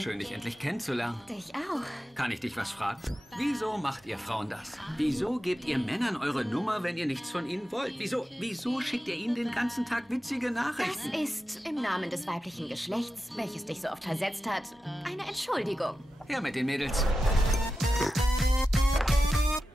Schön, dich endlich kennenzulernen. Dich auch. Kann ich dich was fragen? Wieso macht ihr Frauen das? Wieso gebt ihr Männern eure Nummer, wenn ihr nichts von ihnen wollt? Wieso, wieso schickt ihr ihnen den ganzen Tag witzige Das Nachrichten? ist im Namen des weiblichen Geschlechts, welches dich so oft versetzt hat, eine Entschuldigung. Her mit den Mädels.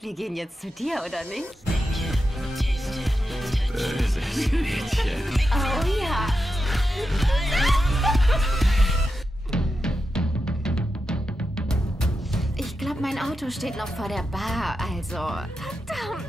Wir gehen jetzt zu dir, oder nicht? Böses Mädchen. Oh ja. glaube, mein Auto steht noch vor der Bar, also. Verdammt.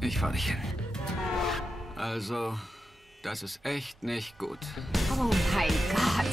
Ich fahr dich hin. Also, das ist echt nicht gut. Oh mein Gott.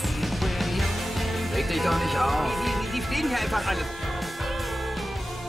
Reg dich doch nicht auf. Die, die stehen hier einfach alle.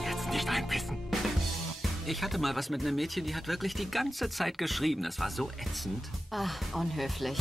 Jetzt nicht einpissen. Ich hatte mal was mit einem Mädchen, die hat wirklich die ganze Zeit geschrieben. Das war so ätzend. Ach, unhöflich.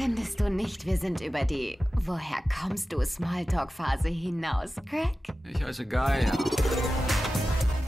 Findest du nicht, wir sind über die Woher kommst du Smalltalk-Phase hinaus, Craig? Ich heiße Guy.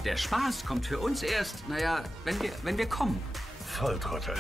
Der Spaß kommt für uns erst, naja, wenn wir, wenn wir kommen. Volltrottel.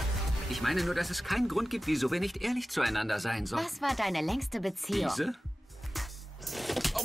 Ich meine nur, dass es keinen Grund gibt, wieso wir nicht ehrlich zueinander sein sollen. Was war deine längste Beziehung? Diese?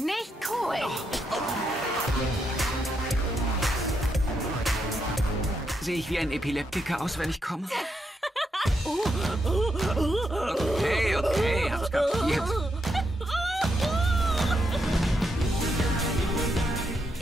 Nicht cool. Sehe ich wie ein Epileptiker aus, wenn ich komme?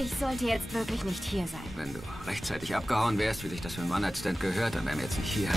Ich sollte jetzt wirklich nicht hier sein. Wenn du rechtzeitig abgehauen wärst, wie sich das für einen One-Night-Stand gehört, dann wären wir jetzt nicht hier.